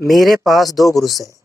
मेरे पास दो ब्रुश हैं।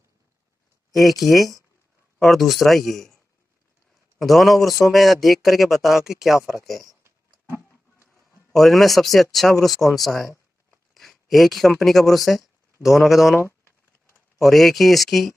एक ये और दूसरा ये। दोनों ब्रुशों में देख करके बताओ कि क्या फ़र्क है। और इनमें सबसे अच्छा ब्रुश कौन सा है? एक ही कंपनी का ब्रुश है, दोनों के दोनों। और एक ही इसकी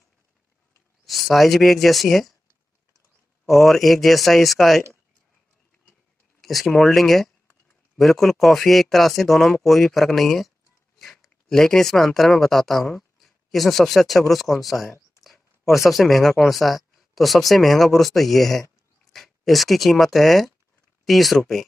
साइज़ भी एक जैसी है। और एक जैसा इसका, इसकी मोल्डिंग है। बिल्कुल कॉफ़ी है एक तरह से, दोनों में कोई भी फ़र्क नहीं है। लेकिन इसमें अंतर मैं बताता हूँ। इसमें सबसे अच्छा ब्रुश कौन सा है? और सबसे महँगा कौन सा है? तो सबसे महँगा ब्रुश तो ये है। इसकी कीमत है तीस रुपये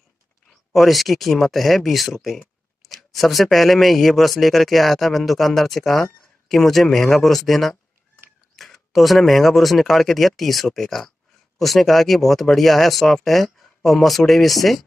और इसकी कीमत है बीस रुपये सबसे पहले मैं ये ब्रश लेकर के आया था, मैंने दुकानदार से कहा कि मुझे महँगा ब्रश देना। तो उसने महँगा ब्रश निकाल के दिया तीस रुपये का। उसने कहा कि बहुत बढ़िया है, सॉफ्ट है और मसूड़े भी इससे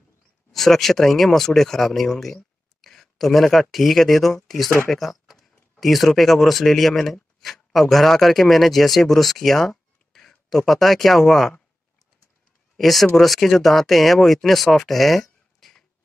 सुरक्षित रहेंगे, मसूड़े ख़राब नहीं होंगे। तो मैंने कहा, ठीक है, दे दो तीस रुपये का। तीस रुपये का ब्रश ले लिया मैंने। अब घर आकर के मैंने जैसे ब्रश किया तो पता है क्या हुआ? इस ब्रश के जो दांते हैं, वो इतने सॉफ्ट है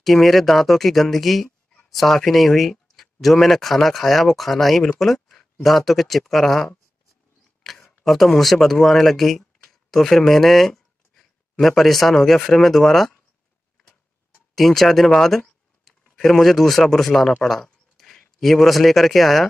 कि मेरे दांतों की गंदगी साफ़ ही नहीं हुई। जो मैंने खाना खाया, वो खाना ही बिल्कुल दांतों के चिपका रहा। अब तो मुँह से बदबू आने लग गई। तो फिर मैंने, मैं परेशान हो गया। फिर मैं दोबारा तीन चार दिन बाद फिर मुझे दूसरा ब्रश लाना पड़ा। ये ब्रश लेकर के आया।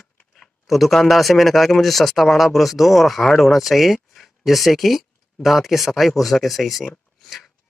तो दुकानदार से मैंने कहा कि मुझे सस्ता वाला ब्रश दो और हार्ड होना चाहिए, जिससे कि दांत की सफ़ाई हो सके सही से।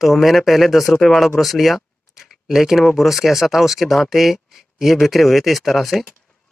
तो मैंने पहले दस रुपये वाला ब्रश लिया, लेकिन वो ब्रश कैसा था, उसके दांते ये बिखरे हुए थे इस तरह से,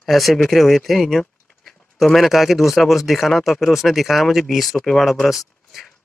ऐसे बिखरे हुए थे यूँ। तो मैंने कहा कि दूसरा ब्रश दिखाना तो फिर उसने दिखाया मुझे बीस रुपये वाला ब्रश।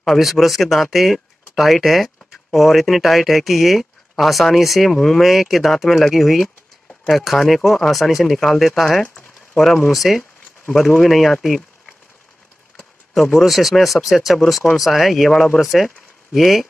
अब इस ब्रश के दांते टाइट है और इतनी टाइट है कि ये आसानी से मुँह में के दांत में लगी हुई खाने को आसानी से निकाल देता है और अब मुँह से बदबू भी नहीं आती। तो ब्रश इसमें सबसे अच्छा ब्रश कौन सा है? ये वाला ब्रश है, ये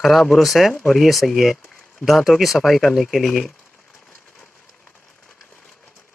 खराब ब्रश है और ये सही है दांतों की सफ़ाई करने के लिए।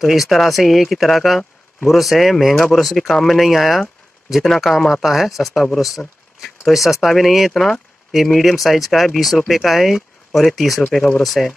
तो इस तरह से एक ही तरह का ब्रश है। महँगा ब्रश भी काम में नहीं आया, जितना काम आता है सस्ता ब्रश। तो ये सस्ता भी नहीं है इतना, ये मीडियम साइज़ का है, बीस रुपये का है और ये तीस रुपये का ब्रश है।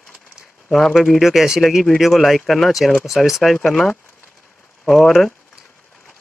तो आपको वीडियो कैसी लगी, वीडियो को लाइक करना, चैनल को सब्सक्राइब करना और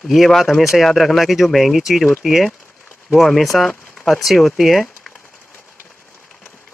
ये बात हमेशा याद रखना कि जो महँगी चीज़ होती है वो हमेशा अच्छी होती है।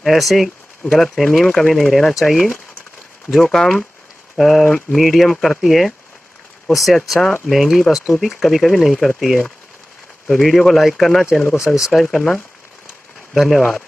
ऐसे गलत फहमी में कभी नहीं रहना चाहिए। जो काम आ, मीडियम करती है उससे अच्छा महँगी वस्तु भी कभी कभी नहीं करती है। तो वीडियो को लाइक करना चैनल को सब्सक्राइब करना। धन्यवाद।